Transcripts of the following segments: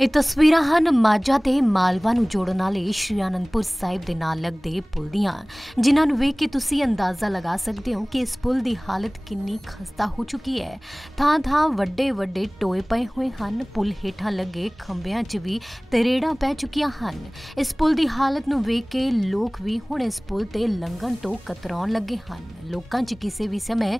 ਇਹ ਤਸਵੀਰਾਂ ਹਨ ਮਾਝਾ ਤੇ ਮਾਲਵਾ ਨੂੰ ਜੋੜਨ ਵਾਲੇ ਸ਼੍ਰੀ ਅਨੰਦਪੁਰ ਸਾਹਿਬ ਦੇ ਨਾਲ ਲੱਗਦੇ ਪੁਲ ਦੀਆਂ, ਜਿਨ੍ਹਾਂ ਨੂੰ ਵੇਖ ਕੇ ਤੁਸੀਂ ਅੰਦਾਜ਼ਾ ਲਗਾ ਸਕਦੇ ਹੋ ਕਿ ਇਸ ਪੁਲ ਦੀ ਹਾਲਤ ਕਿੰਨੀ ਖਸਤਾ ਹੋ ਚੁੱਕੀ ਹੈ। ਥਾਂ ਥਾਂ ਵੱਡੇ ਵੱਡੇ ਟੋਏ ਪਏ ਹੋਏ ਹਨ, ਪੁਲ ਹੇਠਾਂ ਲੱਗੇ ਖੰਭਿਆਂ 'ਚ ਵੀ ਤਰੇੜਾਂ ਪੈ ਚੁੱਕੀਆਂ ਹਨ। ਇਸ ਪੁਲ ਦੀ ਹਾਲਤ ਨੂੰ ਵੇਖ ਕੇ ਲੋਕ ਵੀ ਹੁਣ ਇਸ ਪੁਲ ਤੇ ਲੰਘਣ ਤੋਂ ਕਤਰਾਉਣ ਲੱਗੇ ਹਨ। ਲੋਕਾਂ 'ਚ ਕਿਸੇ ਵੀ ਸਮੇਂ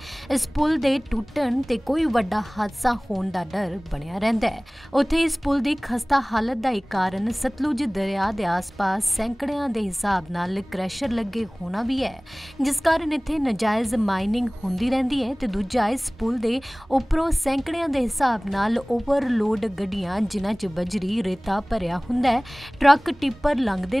ਇਸ ਪੁਲ ਦੇ ਟੁੱਟਣ ਤੇ ਕੋਈ ਵੱਡਾ ਹਾਦਸਾ ਹੋਣ ਦਾ ਡਰ ਬਣਿਆ ਰਹਿੰਦਾ ਹੈ। ਉੱਥੇ ਇਸ ਪੁਲ ਦੀ ਖਸਤਾ ਹਾਲਤ ਦਾ ਇੱਕ ਕਾਰਨ ਸਤਲੁਜ ਦਰਿਆ ਦੇ ਆਸ-ਪਾਸ ਸੈਂਕੜਿਆਂ ਦੇ ਹਿਸਾਬ ਨਾਲ ਕ੍ਰੈਸ਼ਰ ਲੱਗੇ ਹੋਣਾ ਵੀ ਹੈ, ਜਿਸ ਕਾਰਨ ਇੱਥੇ ਨਜਾਇਜ਼ ਮਾਈਨਿੰਗ ਹੁੰਦੀ ਰਹਿੰਦੀ ਹੈ ਤੇ ਦੂਜਾ ਇਸ ਪੁਲ ਦੇ ਉੱਪਰੋਂ ਸੈਂਕੜਿਆਂ ਦੇ ਹਿਸਾਬ ਨਾਲ ਓਵਰਲੋਡ ਗੱਡੀਆਂ ਜਿਨ੍ਹਾਂ 'ਚ ਬਜਰੀ, ਰੇਤਾ ਭਰਿਆ ਹੁੰਦਾ ਹੈ, ਟਰੱਕ ਟਿੱਪਰ ਲੰਘਦੇ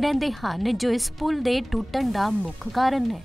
ਰਹਿੰਦੇ ਹਨ, ਜੋ ਇਸ ਪੁਲ ਦੇ ਟੁੱਟਣ ਦਾ ਮੁੱਖ ਕਾਰਨ ਹੈ।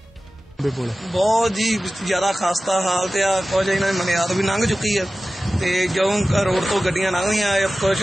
ਬਿਲਕੁਲ ਬਹੁਤ ਜੀ ਜ਼ਿਆਦਾ ਖਸਤਾ ਹਾਲਤ ਆ, ਕੁਝ ਇਹਨਾਂ ਦੀ ਮਨਿਆਦ ਵੀ ਲੰਘ ਚੁੱਕੀ ਆ, ਤੇ ਜਦੋਂ ਰੋਡ ਤੋਂ ਗੱਡੀਆਂ ਲੰਘਦੀਆਂ ਕੁਝ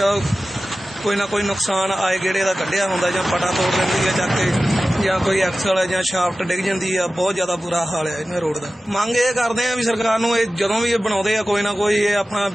ਕੋਈ ਨਾ ਕੋਈ ਨੁਕਸਾਨ ਆਏ ਗੇੜੇ ਦਾ ਕੱਢਿਆ ਹੁੰਦਾ ਜਾਂ ਪਟਾ ਤੋੜ ਦਿੰਦੀ ਆ ਚੱਕ ਕੇ, ਜਾਂ ਕੋਈ ਐਕਸਲ ਜਾਂ ਸ਼ਾਫਟ ਡਿੱਗ ਜਾਂਦੀ ਆ, ਬਹੁਤ ਜ਼ਿਆਦਾ ਬੁਰਾ ਹਾਲ ਆ ਇਹਨਾਂ ਰੋਡ ਦਾ। ਮੰਗ ਇਹ ਕਰਦੇ ਆ ਵੀ ਸਰਕਾਰ ਨੂੰ ਇਹ ਜਦੋਂ ਵੀ ਇਹ ਬਣਾਉਂਦੇ ਆ, ਕੋਈ ਨਾ ਕੋਈ ਇਹ ਆਪਣਾ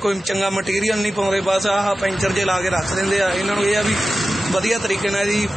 ਕੋਈ ਚੰਗਾ ਮਟੀਰੀਅਲ ਨਹੀਂ ਪਾਉਂਦੇ, ਬਸ ਆਹ ਪੈਂਚਰ ਜੇ ਲਾ ਕੇ ਰੱਖ ਦਿੰਦੇ ਆ। ਇਹਨਾਂ ਨੂੰ ਇਹ ਆ ਵੀ ਵਧੀਆ ਤਰੀਕੇ ਨਾਲ ਇਹਦੀ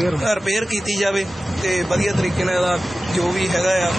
ਰਿਪੇਅਰ ਕੀਤੀ ਜਾਵੇ ਤੇ ਵਧੀਆ ਤਰੀਕੇ ਨਾਲ ਇਹਦਾ ਜੋ ਵੀ ਹੈਗਾ ਆ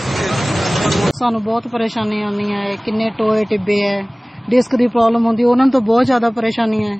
ਸਾਨੂੰ ਬਹੁਤ ਪਰੇਸ਼ਾਨੀ ਆਉਂਦੀਆਂ ਹੈ, ਕਿੰਨੇ ਟੋਏ ਟਿੱਬੇ ਹੈ ਡਿਸਕ ਦੀ ਪ੍ਰੋਬਲਮ ਹੁੰਦੀ ਹੈ, ਉਹਨਾਂ ਤੋਂ ਬਹੁਤ ਜ਼ਿਆਦਾ ਪਰੇਸ਼ਾਨੀਆਂ ਹੈ।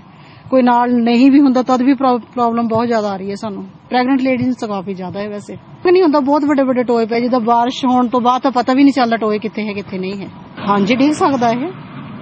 ਕੋਈ ਨਾਲ ਨਹੀਂ ਵੀ ਹੁੰਦਾ ਤਦ ਵੀ ਪ੍ਰੋਬਲਮ ਬਹੁਤ ਜ਼ਿਆਦਾ ਆ ਰਹੀ ਹੈ ਸਾਨੂੰ। ਪ੍ਰੈਗਨੈਂਟ ਲੇਡੀਜ਼ ਨੂੰ ਕਾਫੀ ਜ਼ਿਆਦਾ ਹੈ ਵੈਸੇ। ਨਹੀਂ ਹੁੰਦਾ ਬਹੁਤ ਵੱਡੇ ਵੱਡੇ ਟੋਏ ਪਏ ਜਿੱਦਾਂ ਬਾਰਿਸ਼ ਹੋਣ ਤੋਂ ਬਾਅਦ ਤਾਂ ਪਤਾ ਵੀ ਨਹੀਂ ਚੱਲਦਾ ਟੋਏ ਕਿੱਥੇ ਹੈ ਕਿੱਥੇ ਨਹੀਂ ਹੈ। ਹਾਂਜੀ ਡਿੱਗ ਸਕਦਾ ਇਹ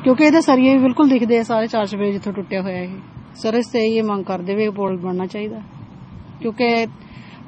ਕਿਉਂਕਿ ਇਹਦੇ ਸਰੀਏ ਵੀ ਬਿਲਕੁਲ ਦਿਖਦੇ ਆ ਸਾਰੇ ਚਾਰ ਚਫੇਰੇ ਜਿੱਥੋਂ ਟੁੱਟਿਆ ਹੋਇਆ ਇਹ। ਸਰ ਤੇ ਇਹ ਮੰਗ ਕਰਦੇ ਵੀ ਪੁਲ ਬਣਨਾ ਚਾਹੀਦਾ। ਕਿਉਂਕਿ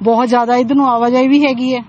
ਬਹੁਤ ਜ਼ਿਆਦਾ ਇਧਰ ਨੂੰ ਆਵਾਜਾਈ ਵੀ ਹੈਗੀ ਹੈ।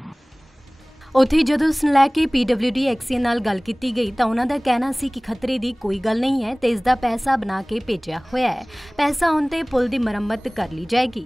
ਉੱਥੇ ਜਦੋਂ ਉਸ ਨੂੰ ਲੈ ਕੇ PWD ਐਕਸੀਅਨ ਨਾਲ ਗੱਲ ਕੀਤੀ ਗਈ ਤਾਂ ਉਹਨਾਂ ਦਾ ਕਹਿਣਾ ਸੀ ਕਿ ਖਤਰੇ ਦੀ ਕੋਈ ਗੱਲ ਨਹੀਂ ਹੈ ਤੇ ਇਸ ਦਾ ਪੈਸਾ ਬਣਾ ਕੇ ਭੇਜਿਆ ਹੋਇਆ ਹੈ। ਪੈਸਾ ਆਉਣ ਤੇ ਪੁਲ ਦੀ ਮੁਰੰਮਤ ਕਰ ਲਈ ਜਾਏਗੀ।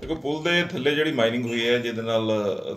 ਦੇਖੋ, ਪੁਲ ਦੇ ਥੱਲੇ ਜਿਹੜੀ ਮਾਈਨਿੰਗ ਹੋਈ ਹੈ, ਜਿਹਦੇ ਨਾਲ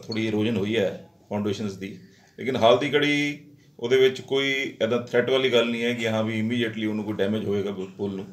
ਥੋੜੀ ਇਰੋਜਨ ਹੋਈ ਹੈ ਫਾਊਂਡੇਸ਼ਨਸ ਦੀ, ਲੇਕਿਨ ਹਾਲ ਦੀ ਘੜੀ ਉਹਦੇ ਵਿੱਚ ਕੋਈ ਐਦਾ ਥ੍ਰੈਟ ਵਾਲੀ ਗੱਲ ਨਹੀਂ ਹੈ ਕਿ ਹਾਂ ਵੀ ਇਮੀਡੀਏਟਲੀ ਉਹਨੂੰ ਕੋਈ ਡੈਮੇਜ ਹੋਏਗਾ ਪੁਲ ਨੂੰ।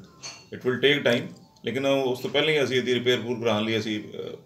ਇਟ ਵਿਲ ਟੇਕ ਟਾਈਮ ਲੇਕਿਨ ਉਸ ਤੋਂ ਪਹਿਲਾਂ ਹੀ ਅਸੀਂ ਇਹਦੀ ਰਿਪੇਅਰ ਪੂਰ ਕਰਾਉਣ ਲਈ ਅਸੀਂ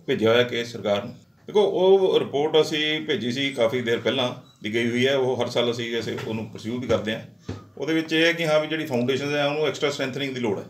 ਭੇਜਿਆ ਹੋਇਆ ਕੇਸ ਸਰਕਾਰ ਨੂੰ। ਦੇਖੋ ਉਹ ਰਿਪੋਰਟ ਅਸੀਂ ਭੇਜੀ ਸੀ ਕਾਫੀ ਦੇਰ ਪਹਿਲਾਂ ਦੀ ਗਈ ਹੋਈ ਹੈ ਉਹ ਹਰ ਸਾਲ ਅਸੀਂ ਐਸੇ ਉਹਨੂੰ ਪਰਸਿਊ ਵੀ ਕਰਦੇ ਹਾਂ। ਉਹਦੇ ਵਿੱਚ ਇਹ ਹੈ ਕਿ ਹਾਂ ਵੀ ਜਿਹੜੀ ਫਾਊਂਡੇਸ਼ਨ ਹੈ ਉਹਨੂੰ ਐਕਸਟਰਾ ਸਟਰੈਂਥਨਿੰਗ ਦੀ ਲੋੜ ਹੈ।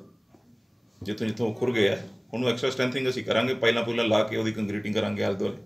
ਜਿੱਥੋਂ ਜਿੱਥੋਂ ਖੁਰ ਗਿਆ ਹੈ, ਉਹਨੂੰ ਐਕਸਟਰਾ ਸਟਰੈਂਥਨਿੰਗ ਅਸੀਂ ਕਰਾਂਗੇ ਪਹਿਲਾਂ ਪਹਿਲਾਂ ਲਾ ਕੇ ਉਹਦੀ ਕੰਕਰੀਟਿੰਗ ਕਰਾਂਗੇ ਆਲੇ ਦੁਆਲੇ।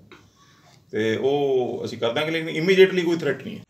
ਤੇ ਉਹ ਅਸੀਂ ਕਰ ਦਾਂਗੇ ਲੇਕਿਨ ਇਮੀਡੀਏਟਲੀ ਕੋਈ ਥ੍ਰੈਟ ਨਹੀਂ ਹੈ।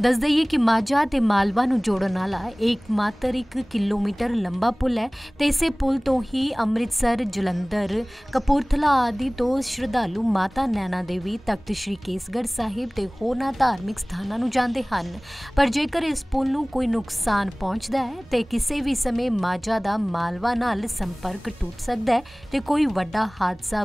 ਦੱਸ ਦਈਏ ਕਿ ਮਾਝਾ ਤੇ ਮਾਲਵਾ ਨੂੰ ਜੋੜਨ ਵਾਲਾ ਇੱਕ ਮਾਤਰ 1 ਕਿਲੋਮੀਟਰ ਲੰਬਾ ਪੁਲ ਹੈ ਤੇ ਇਸੇ ਪੁਲ ਤੋਂ ਹੀ ਅੰਮ੍ਰਿਤਸਰ, ਜਲੰਧਰ, ਕਪੂਰਥਲਾ ਆਦਿ ਤੋਂ ਸ਼ਰਧਾਲੂ ਮਾਤਾ ਨੈਣਾ ਦੇਵੀ ਤਖਤ ਸ੍ਰੀ ਕੇਸਗੜ੍ਹ ਸਾਹਿਬ ਤੇ ਹੋਰਨਾਂ ਧਾਰਮਿਕ ਸਥਾਨਾਂ ਨੂੰ ਜਾਂਦੇ ਹਨ। ਪਰ ਜੇਕਰ ਇਸ ਪੁਲ ਨੂੰ ਕੋਈ ਨੁਕਸਾਨ ਪਹੁੰਚਦਾ ਹੈ ਤੇ ਕਿਸੇ ਵੀ ਸਮੇਂ ਮਾਝਾ ਦਾ ਮਾਲਵਾ ਨਾਲ ਸੰਪਰਕ ਟੁੱਟ ਸਕਦਾ ਹੈ ਤੇ ਕੋਈ ਵੱਡਾ ਹਾਦਸਾ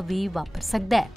ਵੀ ਵਾਪਰ ਸਕਦਾ ਹੈ।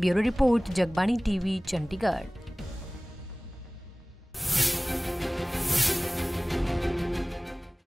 Bureau report, Jagbani TV, Chandigarh.